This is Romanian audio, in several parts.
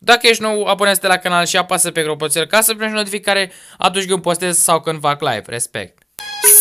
Dacă ești nou, abonează-te la canal și apasă pe clopoțel ca să primești notificare atunci când postez sau când fac live. Respect!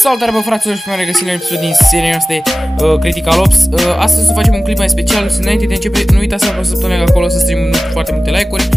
Salutare bă fraților și m-am regăsit în episod din seria noastră de uh, Critical Ops uh, Astăzi o facem un clip mai special Înainte de începe, nu uitați să apăsați pe acolo să stream foarte multe like-uri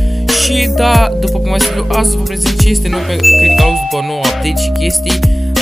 Și da, după cum ați spus, astăzi vă prezint ce este nou pe Critical Ops după nou update și chestii.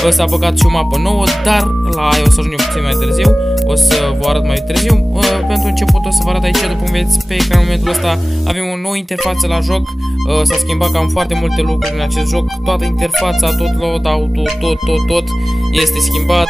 S-a băgat și o mapă nouă, dar la aia o să ajungem puțin mai târziu. O să vă arăt mai târziu. Uh, Pentru început o să vă arăt aici, după cum vedeți pe ecran în momentul ăsta Avem o nouă interfață la joc. Uh, S-a schimbat cam foarte multe lucruri în acest joc. Toată interfața, tot loadout-ul, tot, tot, tot este schimbat.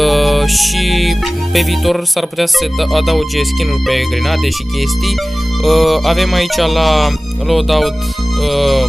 Uh, Și pe viitor s-ar putea să se adauge skin-uri pe grenade și chestii. Uh, Avem aici la loadout uh,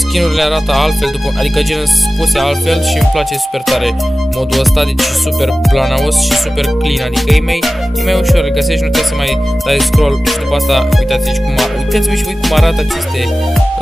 skinurile arată altfel, după, adică gen spuse altfel și îmi place super tare modul ăsta, deci super planaos și super clean, adică e mai, e mai ușor, îl găsești, nu trebuie să mai dai scroll și după asta uitați-vă cum, uitați-vă și voi cum arată aceste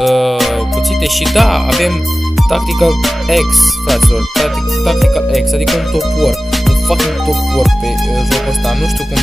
uh, cuțite și da, avem Tactical X, fraților, Tactical X, adică un top war, un fucking top war pe uh, jocul ăsta, nu știu cum,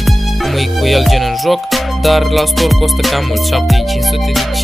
cum e cu el gen în joc, dar la store costă cam mult, 7500, deci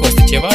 costă ceva.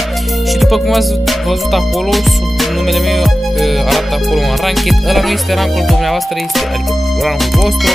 Și după cum ați văzut acolo, sub numele meu uh, arată acolo un ranked, ăla nu este rankul dumneavoastră, este, adică rankul vostru,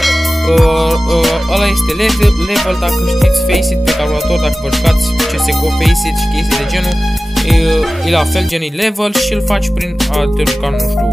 uh, uh, ăla este level, level dacă știți Faceit pe calculator, dacă vă jucați CSGO Faceit și chestii de genul, uh, e la fel gen level și îl faci prin a te juca, nu știu,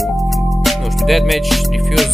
nu știu, deathmatch, diffuse,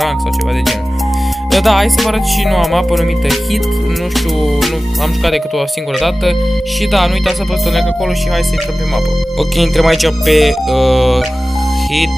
rank sau ceva de genul. Da, da, hai să vă arăt și noua mapă numită Hit, nu știu, nu am jucat decât o singură dată. Și da, nu uitați să apăsați un like acolo și hai să intrăm pe mapă. Ok, intrăm aici pe uh, Hit,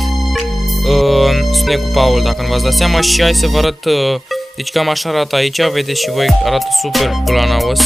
uh, spune cu Paul dacă nu v-ați dat seama. Și hai să vă arăt, uh, deci cam așa arată aici, vedeți și voi, arată super planaos.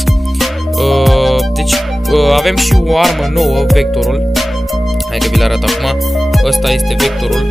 Uh, deci uh, avem și o armă nouă, vectorul, hai că vi-l arăt acum, ăsta este vectorul,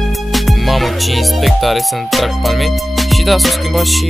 mamă ce inspectare să-mi trag palme da, s-a schimbat și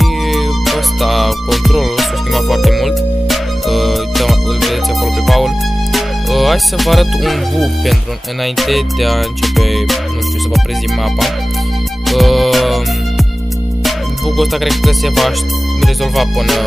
ăsta, controlul s-a schimbat foarte mult. Uh, da, îl vedeți acolo pe Paul. Uh, hai să vă arăt un bug pentru înainte de a începe, nu știu, să vă prezint mapa. Uh, bugul ăsta cred că se va rezolva până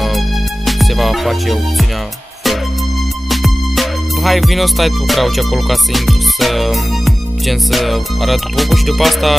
se va face opțiunea full. Hai, vino stai tu crouch acolo ca să intru să gen să arăt bugul și după asta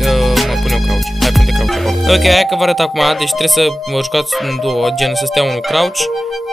uh, mă pun eu crouch. Hai, pune crouch acolo. Ok, hai că vă arăt acum, deci trebuie să vă jucați în două, gen să stea unul crouch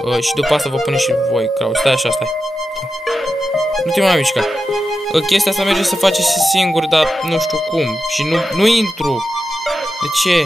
uh, și după asta vă pune și voi crouch. Stai așa, stai. Nu te mai mișca. Uh, chestia asta merge să faceți singur, dar nu știu cum. Și nu, nu intru. De ce?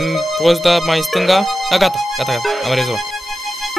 Mm, poți da mai stânga? Da, gata, gata, gata, am rezolvat.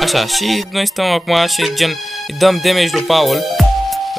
Așa, și noi stăm acum și gen îi dăm damage lui Paul.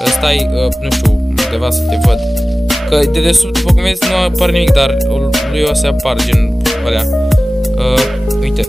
Stai, uh, nu știu, undeva să te văd. Că de desubt, după cum vezi, nu apar nimic, dar lui o să apar, gen, alea. Uh, uite.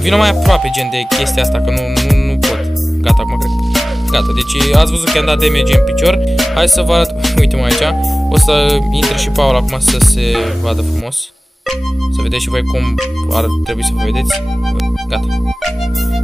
Vino mai aproape, gen, de chestia asta, că nu, nu, nu pot. Gata, acum cred. Gata, deci ați văzut că am dat damage în picior. Hai să vă arăt, uite-mă aici. O să intre și Paul acum să se vadă frumos. Să vedeți și voi cum ar trebui să vă vedeți. Gata.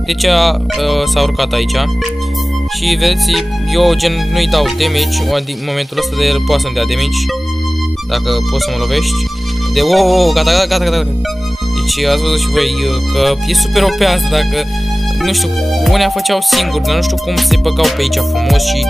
Deci s-a urcat aici. Și vedeți, eu gen nu-i dau damage în momentul ăsta de el poate să-mi dea damage. Dacă poți să mă lovești. De wow, wow, gata, gata, gata, gata. Deci ați văzut și voi uh, că e super OP asta dacă nu știu, unii făceau singur, dar nu știu cum se băgau pe aici frumos și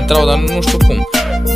intrau, dar nu știu cum.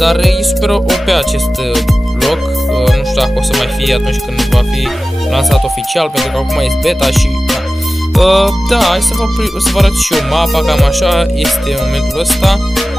Dar e super OP acest uh, loc, uh, nu știu dacă o să mai fie atunci când va fi lansat oficial, pentru că acum e beta și Uh, da, hai să vă, să vă arăt și eu mapa, cam așa este în momentul ăsta.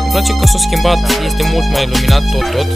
Îmi place că s-a schimbat, este mult mai iluminat tot, tot.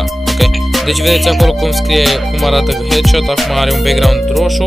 Ah, ok. Deci vedeți acolo cum scrie, cum arată headshot, acum are un background roșu.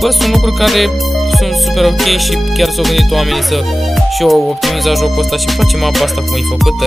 Bă, sunt lucruri care sunt super ok și chiar s-au gândit oamenii să și eu optimiza jocul ăsta și îmi place mapa asta cum e făcută.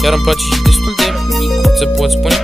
Chiar îmi place și destul de micuță, pot spune.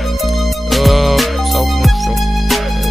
Uh, sau, nu știu,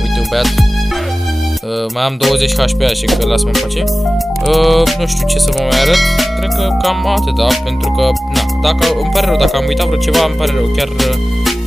uite un băiat Uh, mai am 20 HP, așa că lasă-mă în pace. Uh, nu știu ce să vă mai arăt. Cred că cam atât, da? Pentru că, na, dacă, îmi pare rău dacă am uitat vreo ceva, îmi pare rău. Chiar uh,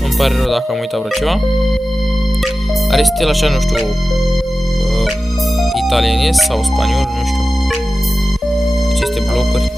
îmi pare rău dacă am uitat vreo ceva. Are stil așa, nu știu, uh, italienez sau spaniol, nu știu. Aceste blocuri.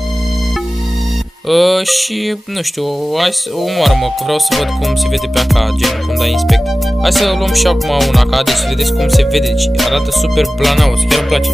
Uh, și, nu știu, hai să omoară-mă, că vreau să văd cum se vede pe AK, gen cum dai inspect. Hai să luăm și acum un AK, deci vedeți cum se vede, deci arată super planaus, chiar îmi place.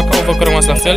acolo văd că rămas la fel.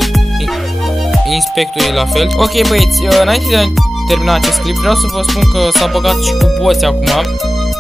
Inspectul e la fel. Ok, băieți, uh, înainte de a termina acest clip, vreau să vă spun că s-a băgat și cu boți acum.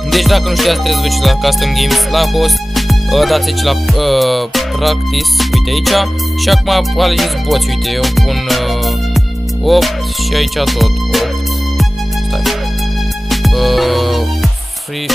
Deci dacă nu știați, trebuie să vă la Custom Games, la host, uh, dați aici la uh, Practice, uite aici. Și acum alegeți boți, uite, eu pun uh, 8 și aici tot 8. Stai. Uh, free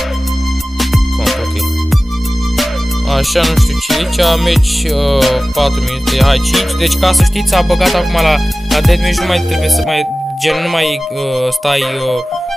Așa, nu știu ce aici, meci uh, 4 minute, hai 5, deci ca să știți, a băgat acum la, la deathmatch, nu mai trebuie să mai, gen, nu mai uh, stai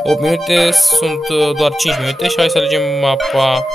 uh, 8 minute, sunt uh, doar 5 minute și hai să alegem mapa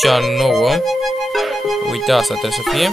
cea nouă. Uite, asta trebuie să fie.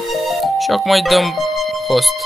Și acum îi dăm host.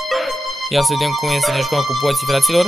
Ia să vedem cum e să ne jucăm cu poții, fraților.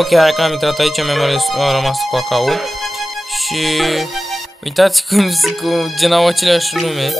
Ok, hai că am intrat aici, mi-am rămas cu acau. Și Uitați cum, cum gen au aceleași nume.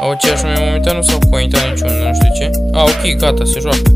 Au aceleași nume momentan, nu s-au cointat niciunul, nu știu ce. A, ok, gata, se joacă.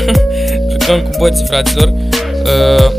Jucăm cu bății, fraților. Uh,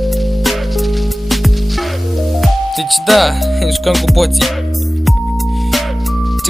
deci da, jucăm cu boții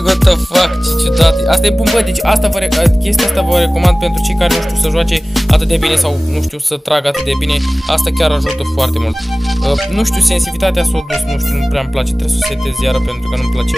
what the fuck, ce ciudat. Asta e bun, bă, deci asta vă, chestia asta vă recomand pentru cei care nu știu să joace atât de bine sau nu știu să tragă atât de bine. Asta chiar ajută foarte mult. Uh, nu știu, sensivitatea s-a dus, nu știu, nu prea îmi place, trebuie să o setez iară pentru că nu-mi place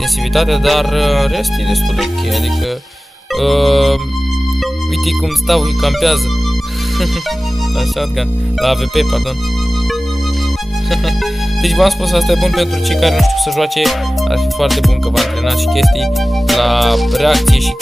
sensivitatea, dar uh, rest e destul de ok, adică... Uh, uite cum stau, îi campează. la shotgun, la AVP, pardon. Deci v-am spus, asta e bun pentru cei care nu știu să joace, ar fi foarte bun că vă antrenați și chestii la reacție și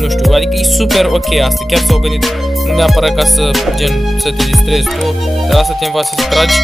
nu știu, adică e super ok asta, chiar s-au gândit, nu neapărat ca să, gen, să te distrezi tu, dar asta te învață să tragi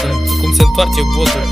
cum, cum se întoarce botul.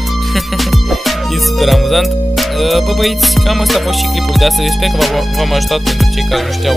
e super amuzant. Uh, bă băiți, cam asta a fost și clipul de astăzi, sper că v-am ajutat pentru cei care nu știau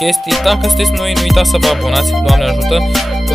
chestii. Dacă sunteți noi, nu uitați să vă abonați, Doamne ajută.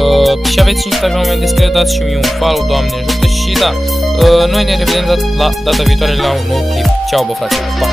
Uh, și aveți Instagram în descriere, dați și mie un follow, Doamne ajută și da, uh, noi ne revedem la data viitoare la un nou clip. Ceau, bă, frate! Pa!